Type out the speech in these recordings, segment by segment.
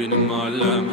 Benim mahallem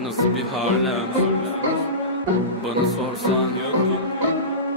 Nasıl bir Harlem? Bana sorsan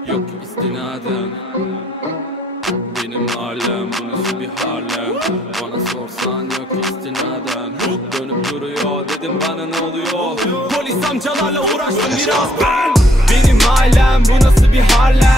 Yok ki istinaden. Benim mahallem bu nasıl bir Harlem? Bana sorsan yok istinaden. Dönüp duruyor dedim bana ne oluyor? Polis amcalarla uğraştım biraz. Ben Benim mahallem bu nasıl bir Harlem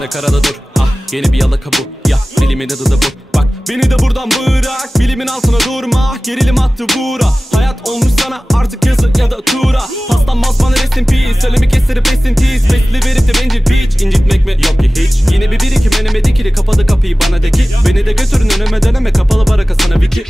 ne karada dur. Ah yeni bir yalaka bu. Ya bilimin adı da bu. Bak beni de buradan bırak. Bilimin altına durma. Gerilim attı vura. Hayat olmuş sana artık yazı ya da tura. Paslanmaz bana rest in peace. Söylemi kestirip esintiyiz Besli verip de bencil bitch İncitmek mi? Yok ki hiç. Yine bir birikim önüme dikili Kapadı kapıyı bana de ki. Beni de götürün önüme deneme Kapalı baraka sana viki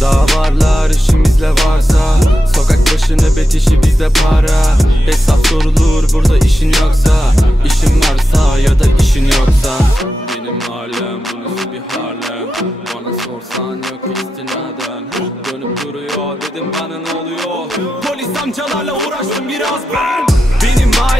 Daha varlar işimizle varsa. Sokak başı nöbet işi bizde para. Hesap sorulur burada işin yoksa. İşin varsa ya da işin yoksa. Benim mahallem bu nasıl bir Harlem? Bana sorsan yok istinaden. Dönüp duruyor dedim bana ne oluyor? Polis amcalarla uğraştım biraz. Ben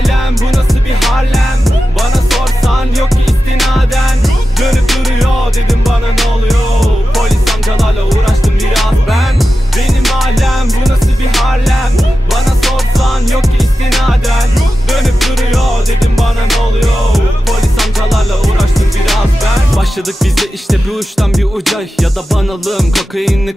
Mahallem bu nasıl bir Harlem? Bana sorsan yok ki istinaden. Dönüp duruyor dedim bana ne oluyor? Polis amcalarla uğraştım biraz ben. Benim mahallem bu nasıl bir Harlem? Bana sorsan yok ki istinaden. Dönüp duruyor dedim bana ne oluyor? Polis amcalarla uğraştım biraz ben. Başladık biz de işte bir uçtan bir uca. Ya da banalım Kokainli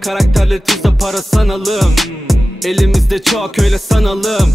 karakterle tuzla para sanalım. Elimizde çok öyle sanalım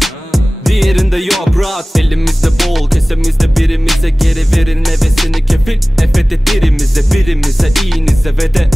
Diğerinde yok rahat. Elimizde bol kesemizde birimize geri verin. Hevesini kefil Efede dirimize birimize iyinize ve de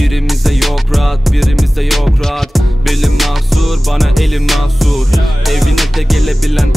Birimize yok rahat. Birimize yok rahat. Belim mahsur bana elim mahsur. Evine de gelebilen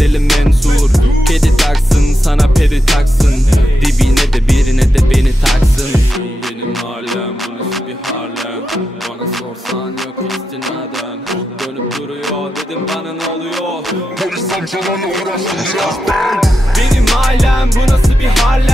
Dedim bana ne oluyor? Polis amcalarla uğraştım biraz. Ben benim mahallem bu nasıl bir Harlem